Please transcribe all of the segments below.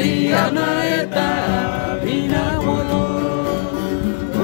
Ariana eta binagolo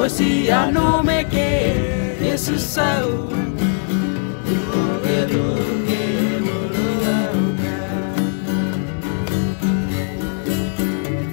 Osia no meke esu sau Ikogeru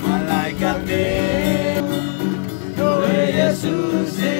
Malaikate Doe Jesus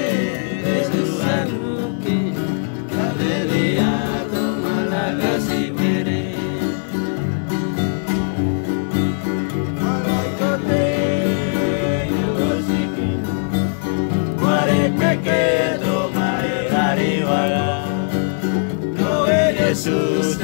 Jesus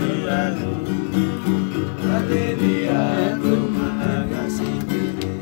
milagro, aleluia, Tomalaga, Simere.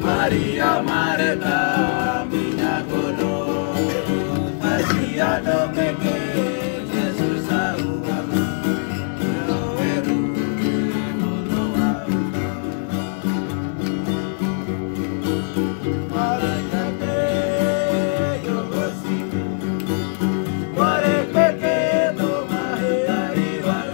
Maria Marta,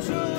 주여